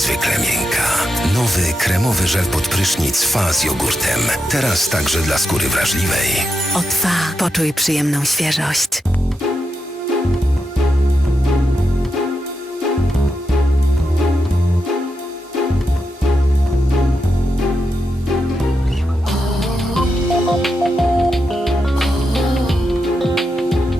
niezwykle miękka. Nowy kremowy żel pod prysznic Fa z jogurtem. Teraz także dla skóry wrażliwej. Otwa, poczuj przyjemną świeżość.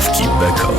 Lodówki Beko.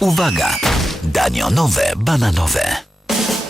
Uwaga! Danionowe, bananowe.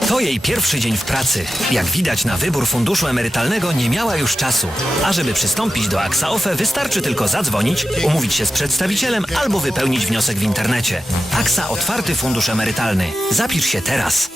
To jej pierwszy dzień w pracy. Jak widać na wybór funduszu emerytalnego nie miała już czasu. A żeby przystąpić do AXA OFE wystarczy tylko zadzwonić, umówić się z przedstawicielem albo wypełnić wniosek w internecie. AXA Otwarty Fundusz Emerytalny. Zapisz się teraz.